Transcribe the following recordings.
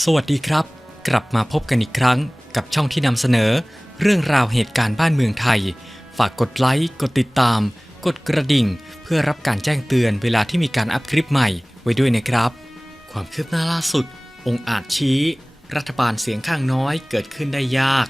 สวัสดีครับ กลับมาพบกันอีกครั้งกับช่องที่นำเสนอ เรื่องราวเหตุการณ์บ้านเมืองไทย ฝากกดไลค์ กดติดตาม กดกระดิ่ง เพื่อรับการแจ้งเตือนเวลาที่มีการอัพคลิปใหม่ไว้ด้วยนะครับ ความคืบหน้าล่าสุด องค์อาจชี้ รัฐบาลเสียงข้างน้อยเกิดขึ้นได้ยาก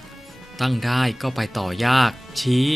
ตั้งได้ก็ไปต่อยาก ชี้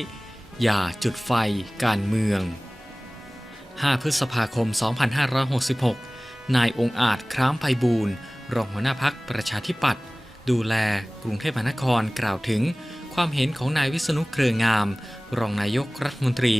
อย่าจุดไฟการเมือง 5 พฤษภาคม 2566 นายองค์อาจคร้ามไพบูลย์ รองหัวหน้าพักประชาธิปัตย์ดูแลกรุงเทพมหานครกล่าวถึง ความเห็นของนายวิษณุเครืองาม รองนายกรัฐมนตรี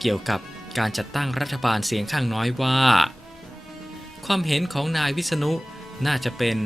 เกี่ยวกับการจัดตั้งรัฐบาลเสียงข้างน้อยว่า ความเห็นของนายวิษณุน่าจะเป็น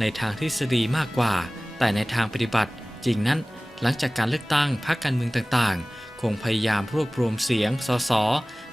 ในทางทฤษฎีมากกว่า แต่ในทางปฏิบัติ จริงนั้น หลังจากการเลือกตั้งพรรคการเมืองต่างๆ คงพยายามรวบรวมเสียงสส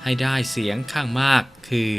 ให้ได้เสียงข้างมาก คือ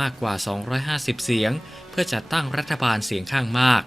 มากกว่า 250 เสียง พื่อจัดตั้งรัฐบาลเสียงข้างมาก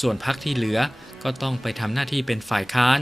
ส่วนพรรคที่เหลือก็ต้องไปทำหน้าที่เป็นฝ่ายค้าน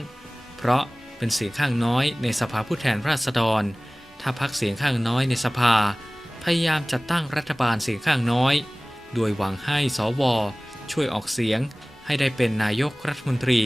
เพราะเป็นเสียงข้างน้อยในสภาผู้แทนราษฎร ถ้าพรรคเสียงข้างน้อยในสภา พยายามจัดตั้งรัฐบาลเสียงข้างน้อย โดยหวังให้สว ช่วยออกเสียง ให้ได้เป็นนายกรัฐมนตรี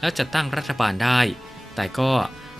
และจัดตั้งรัฐบาลได้ แต่ก็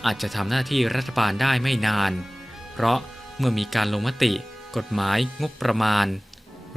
อาจจะทำหน้าที่รัฐบาลได้ไม่นาน เพราะเมื่อมีการลงมติ กฎหมายงบประมาณ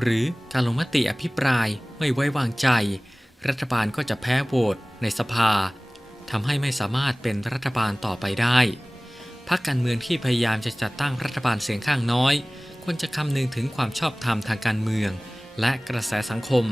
หรือการลงมติอภิปรายไม่ไว้วางใจ รัฐบาลก็จะแพ้โหวตในสภาทำให้ไม่สามารถเป็นรัฐบาลต่อไปได้พรรคการเมืองที่พยายามจะจัดตั้งรัฐบาลเสียงข้างน้อย ควรจะคำนึงถึงความชอบธรรมทางการเมือง และกระแสสังคม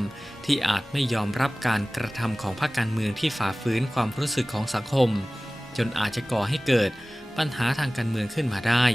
ที่อาจไม่ยอมรับการกระทำของพรรคการเมืองที่ฝ่าฝืนความรู้สึกของสังคม จนอาจจะก่อให้เกิดปัญหาทางการเมืองขึ้นมาได้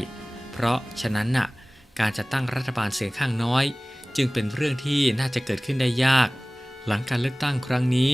เพราะฉะนั้นน่ะการจัดตั้งรัฐบาลเสียงข้างน้อย จึงเป็นเรื่องที่น่าจะเกิดขึ้นได้ยาก หลังการเลือกตั้งครั้งนี้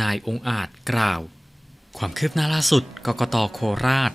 นายองอาจกล่าว ความคืบหน้าล่าสุดกกตโคราช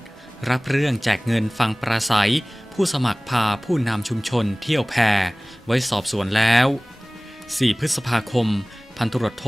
รับเรื่องแจกเงินฟังปราศัย ผู้สมัครพาผู้นำชุมชนเที่ยวแพรไว้สอบสวนแล้ว 4 พฤษภาคม พันตุรโท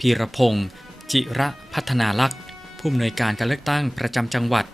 พีรพงศ์จิระพัฒนาลักษ์ผู้อำนวยการการเลือกตั้งประจำจังหวัด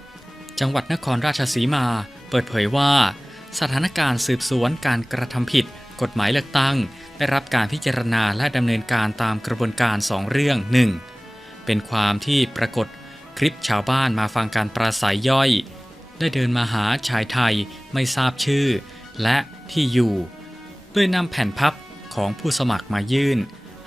จังหวัดนครราชสีมา เปิดเผยว่า สถานการณ์สืบสวนการกระทำผิด กฎหมายเลือกตั้ง ได้รับการพิจารณาและดำเนินการตามกระบวนการ 2 เรื่อง 1. เป็นความที่ปรากฏคลิปชาวบ้านมาฟังการปราศัยย่อย ได้เดินมาหาชายไทยไม่ทราบชื่อ และที่อยู่โดยนำแผ่นพับของผู้สมัครมายื่น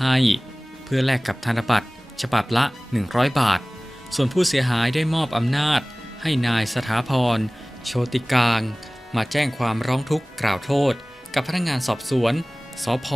ให้เพื่อแลกกับธนบัตรฉบับละ 100 บาท ส่วนผู้เสียหายได้มอบอำนาจ ให้นายสถาพร โชติกาง มาแจ้งความร้องทุกข์กล่าวโทษ กับพนักงานสอบสวน สพ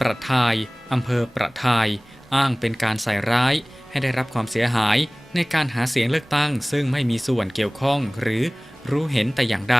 ประทาย อำเภอประทาย อ้างเป็นการใส่ร้าย ให้ได้รับความเสียหายในการหาเสียงเลือกตั้ง ซึ่งไม่มีส่วนเกี่ยวข้องหรือรู้เห็นแต่อย่างใด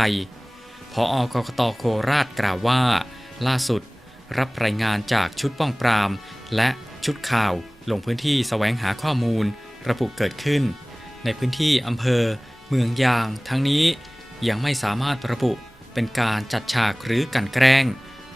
พออกกตโคราชกล่าวว่า ล่าสุด รับรายงานจากชุดป้องปราม และชุดข่าวลงพื้นที่แสวงหาข้อมูล ระบุเกิดขึ้น ในพื้นที่อำเภอ เมืองยาง ทั้งนี้ยังไม่สามารถระบุ เป็นการจัดฉากหรือกันแกล้ง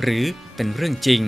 หรือเป็นเรื่องจริง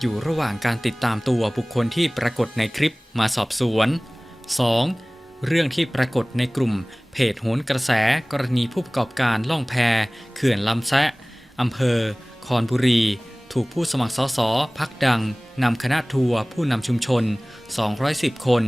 อยู่ระหว่างการติดตามตัวบุคคลที่ปรากฏในคลิปมาสอบสวน 2. เรื่องที่ปรากฏในกลุ่มเพจโหนกระแสกรณีผู้ประกอบการล่องแพเขื่อนลำแซะอำเภอ คอนบุรี ถูกผู้สมัครสสพักดังนำคณะทัวร์ผู้นำชุมชน 210 คน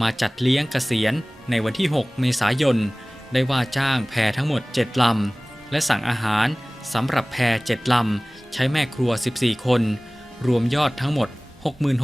มาจัดเลี้ยงเกษียณในวันที่ 6 เมษายน ได้ว่าจ้างแพทั้งหมด 7 ลำ และสั่งอาหารสำหรับแพ7ลำ ใช้แม่ครัว 14 คน รวมยอดทั้งหมด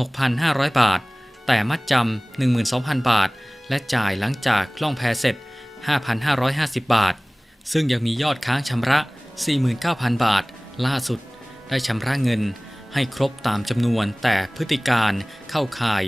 66,500 บาท แต่มัดจำ12,000 บาท และจ่ายหลังจากล่องแพเสร็จ 5,550 บาท ซึ่งยังมียอดค้างชำระ 49,000 บาท ล่าสุดได้ชำระเงินให้ครบตามจำนวนแต่พฤติการเข้าข่าย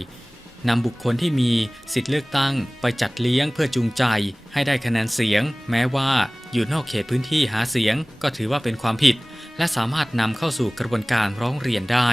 นำบุคคลที่มีสิทธิเลือกตั้งไปจัดเลี้ยงเพื่อจูงใจ ให้ได้คะแนนเสียง แม้ว่าอยู่นอกเขตพื้นที่หาเสียง ก็ถือว่าเป็นความผิด และสามารถนำเข้าสู่กระบวนการร้องเรียนได้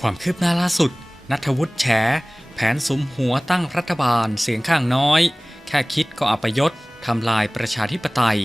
ความคืบหน้าล่าสุด นัทวุฒิแฉ แผนสมหัวตั้งรัฐบาลเสียงข้างน้อย แค่คิดก็อัปยศทำลายประชาธิปไตย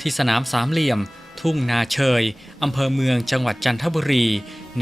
ที่สนามสามเหลี่ยม ทุ่งนาเชยอำเภอเมืองจังหวัดจันทบุรี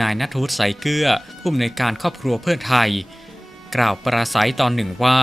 นายนัทวุฒิใสเกลือผู้อำนวยการครอบครัวเพื่อไทย กล่าวปราศัยตอนหนึ่งว่า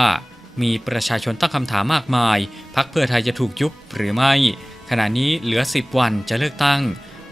มีประชาชนตั้งคำถามมากมาย พักเพื่อไทยจะถูกยุบหรือไม่ ขณะนี้เหลือ 10 วันจะเลือกตั้ง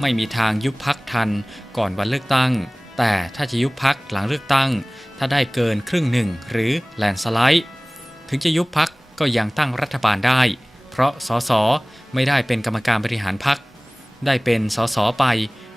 ไม่มีทางยุบพักทัน ก่อนวันเลือกตั้ง แต่ถ้าจะยุบพักหลังเลือกตั้ง ถ้าได้เกินครึ่งหนึ่งหรือแลนสไลด์ ถึงจะยุบพักก็ยังตั้งรัฐบาลได้ เพราะสสไม่ได้เป็นกรรมการบริหารพัก ได้เป็นสสไป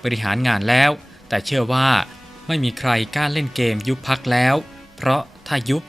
บริหารงานแล้ว แต่เชื่อว่าไม่มีใครกล้าเล่นเกมยุบพักแล้ว เพราะถ้ายุบ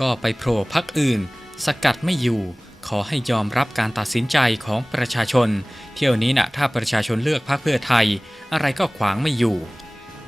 ก็ไปโผล่พักอื่น สกัดไม่อยู่ ขอให้ยอมรับการตัดสินใจของประชาชน เที่ยวนี้นะถ้าประชาชนเลือกพรรคเพื่อไทย อะไรก็ขวางไม่อยู่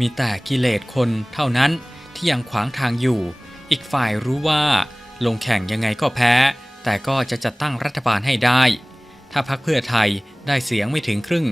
มีแต่กิเลสคนเท่านั้นที่ยังขวางทางอยู่ อีกฝ่ายรู้ว่าลงแข่งยังไงก็แพ้ แต่ก็จะจัดตั้งรัฐบาลให้ได้ ถ้าพรรคเพื่อไทยได้เสียงไม่ถึงครึ่ง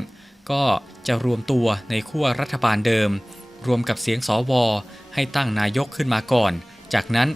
ก็จะรวมตัวในขั้วรัฐบาลเดิม รวมกับเสียงสวให้ตั้งนายกขึ้นมาก่อน จากนั้น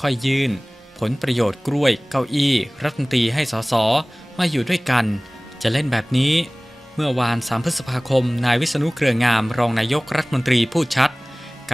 ค่อยยื่น ผลประโยชน์กล้วยเก้าอี้ รัฐมนตรีให้สสมาอยู่ด้วยกัน จะเล่นแบบนี้ เมื่อวาน 3 พฤษภาคม นายวิษณุเครืองามรองนายกรัฐมนตรีพูดชัด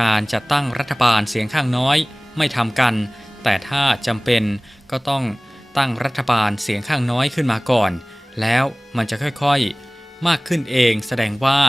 การจะตั้งรัฐบาลเสียงข้างน้อย ไม่ทำกัน แต่ถ้าจำเป็นก็ต้องตั้งรัฐบาลเสียงข้างน้อยขึ้นมาก่อน แล้วมันจะค่อยๆ มากขึ้นเองแสดงว่า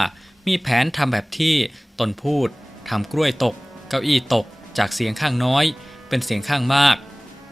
มีแผนทำแบบที่ ตนพูดทำกล้วยตก เก้าอี้ตก จากเสียงข้างน้อย เป็นเสียงข้างมาก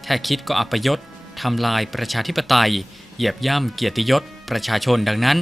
แค่คิดก็อัปยศทำลายประชาธิปไตย เหยียบย่ำเกียรติยศประชาชนดังนั้น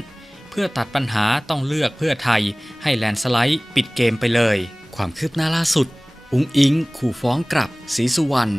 เพื่อตัดปัญหาต้องเลือกเพื่อไทยให้แลนสไลด์ปิดเกมไปเลย ความคืบหน้าล่าสุด อุงอิง ขู่ฟ้องกลับศรีสุวรรณ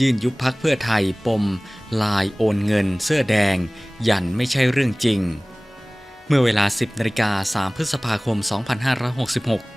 ยื่นยุบพักเพื่อไทยปม ลายโอนเงิน เสื้อแดง ยันไม่ใช่เรื่องจริง เมื่อเวลา 10นาฬิกา3พฤษภาคม 2566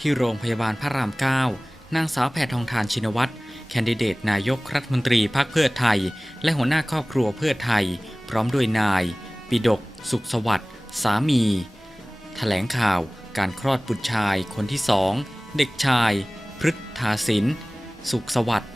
ที่โรงพยาบาลพระราม9นางสาวแพทองทานชินวัตรแคนดิเดตนายกรัฐมนตรีพรรคเพื่อไทย และหัวหน้าครอบครัวเพื่อไทย พร้อมด้วยนาย ปิดก สุขสวัสดิ์สามีแถลงข่าวการคลอดบุตรชายคนที่สองเด็กชาย พฤทธาสินสุขสวัสดิ์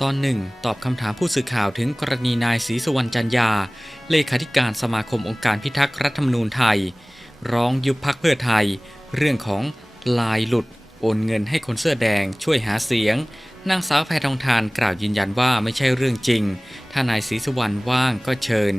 ตอนหนึ่งตอบคำถามผู้สื่อข่าวถึงกรณีนายศรีสุวรรณจันยา เลขาธิการสมาคมองค์การพิทักษ์รัฐธรรมนูญไทย ร้องยุบพักเพื่อไทย เรื่องของ ลายหลุด โอนเงินให้คนเสื้อแดงช่วยหาเสียง นางสาวแพทองทานกล่าวยืนยันว่าไม่ใช่เรื่องจริง ถ้านายศรีสุวรรณว่างก็เชิญ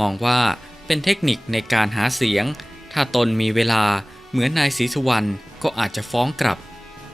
มองว่าเป็นเทคนิคในการหาเสียง ถ้าตนมีเวลาเหมือนนายศรีสุวรรณก็อาจจะฟ้องกลับ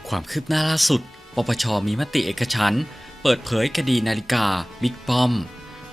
ความคืบหน้าล่าสุด ปปชมีมติเอกฉันเปิดเผยคดีนาฬิกา บิ๊กป้อม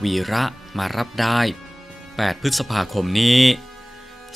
วีระมารับได้ 8 พฤษภาคมนี้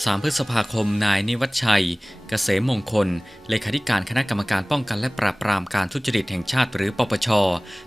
3 พฤษภาคม นายนิวัชชัย เกษมมงคล เลขาธิการคณะกรรมการป้องกันและปราบปรามการทุจริตแห่งชาติหรือปปช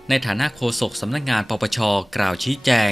ในฐานะโฆษกสำนักงานปปช กล่าวชี้แจง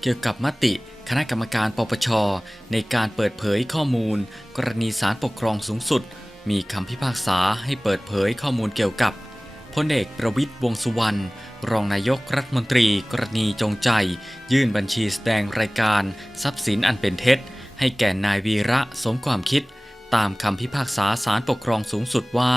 เกี่ยวกับมติคณะกรรมการปปช ในการเปิดเผยข้อมูล กรณีศาลปกครองสูงสุด มีคำพิพากษาให้เปิดเผยข้อมูลเกี่ยวกับพลเอกประวิตยวงษ์สุวรรณ รองนายกรัฐมนตรี กรณีจงใจ ยื่นบัญชีแสดงรายการ ทรัพย์สินอันเป็นเท็จ ให้แก่นายวีระสมความคิด ตามคำพิพากษาศาลปกครองสูงสุดว่า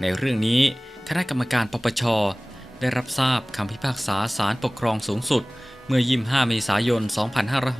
ในเรื่องนี้คณะกรรมการปปช ได้รับทราบคำพิพากษาศาลปกครองสูงสุด เมื่อ 25 เมษายน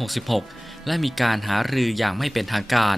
2566 และมีการหารืออย่างไม่เป็นทางการ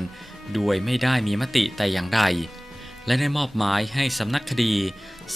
โดยไม่ได้มีมติแต่อย่างใด และได้มอบหมายให้สำนักคดี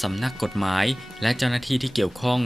สำนักกฎหมาย และเจ้าหน้าที่ที่เกี่ยวข้อง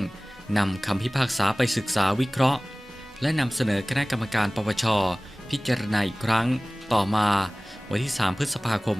นำคำพิพากษาไปศึกษาวิเคราะห์ และนำเสนอคณะกรรมการปปช พิจารณาอีกครั้ง ต่อมาวันที่ 3 พฤษภาคม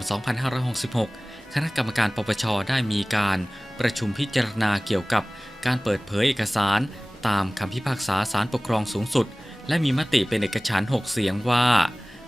2566 คณะกรรมการปปชได้มีการประชุมพิจารณาเกี่ยวกับการเปิดเผยเอกสาร ตามคำพิพากษาศาลปกครองสูงสุด และมีมติเป็นเอกฉันท์6 เสียงว่า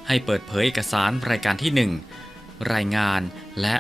ให้เปิดเผยเอกสารรายการที่ 1 รายงานและ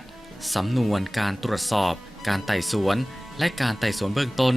สำนวนการตรวจสอบ การไต่สวน และการไต่สวนเบื้องต้น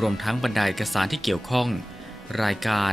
รวมทั้งบรรดาเอกสารที่เกี่ยวข้อง รายการ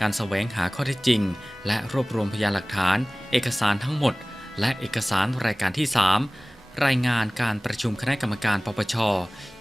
การแสวงหาข้อเท็จจริง และรวบรวมพยานหลักฐาน เอกสารทั้งหมด และเอกสารรายการที่ 3 รายงานการประชุมคณะกรรมการปปช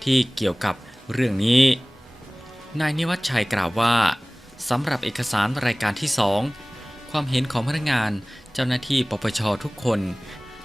ที่เกี่ยวกับเรื่องนี้ นายนิวัฒชัยกล่าวว่าสำหรับเอกสารรายการที่ 2 ความเห็นของพนักงานเจ้าหน้าที่ปปชทุกคน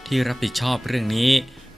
ที่รับผิดชอบเรื่องนี้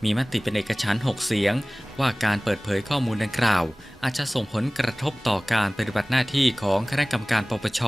มีมติเป็นเอกฉันท์6เสียง ว่าการเปิดเผยข้อมูลดังกล่าว อาจจะส่งผลกระทบต่อการปฏิบัติหน้าที่ของคณะกรรมการปปช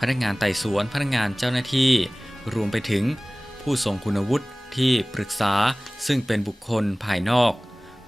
พนักงานไต่สวนพนักงานเจ้าหน้าที่ รวมไปถึง ผู้ทรงคุณวุฒิที่ปรึกษาซึ่งเป็นบุคคลภายนอก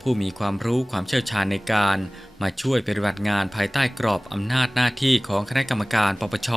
ผู้มีความรู้ความเชี่ยวชาญในการ มาช่วยปฏิบัติงานภายใต้กรอบอำนาจหน้าที่ของคณะกรรมการปปช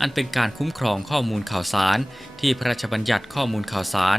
อันเป็นการคุ้มครองข้อมูลข่าวสาร ที่พระราชบัญญัติข้อมูลข่าวสาร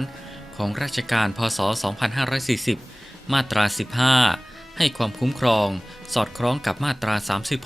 ของราชการพศ 2540 มาตรา 15 ให้ความคุ้มครอง สอดคล้องกับมาตรา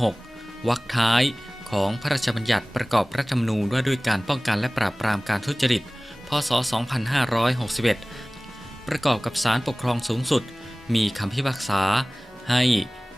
36 วรรคท้ายของพระราชบัญญัติประกอบรัฐธรรมนูญว่าด้วยการป้องกันและปราบปรามการทุจริต พศ 2561 ประกอบกับศาลปกครองสูงสุด มีคำพิพากษา ให้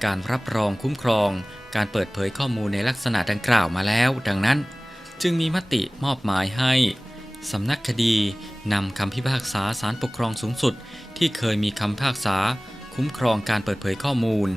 การรับรองคุ้มครอง การเปิดเผยข้อมูลในลักษณะดังกล่าวมาแล้ว ดังนั้น จึงมีมติมอบหมายให้ สำนักคดีนำคำพิพากษาศาลปกครองสูงสุด ที่เคยมีคำพิพากษา คุ้มครองการเปิดเผยข้อมูล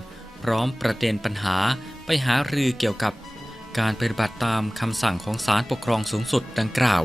พร้อมประเด็นปัญหาไปหารือเกี่ยวกับ การปฏิบัติตามคำสั่งของศาลปกครองสูงสุดดังกล่าว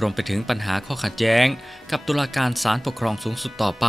รวมไปถึงปัญหาข้อขัดแย้ง กับตุลาการศาลปกครองสูงสุดต่อไป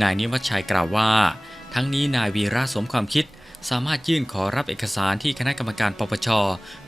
นายนิวัชชัยกล่าวว่า ทั้งนี้นายวีระสมความคิดสามารถยื่นขอรับเอกสารที่คณะกรรมการปปช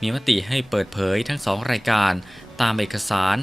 มีมติให้เปิดเผยทั้งสองรายการ ตามเอกสาร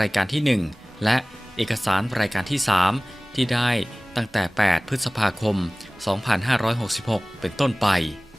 รายการที่ 1 และเอกสารรายการที่ 3 ที่ได้ตั้งแต่ 8 พฤษภาคม 2566 เป็นต้นไป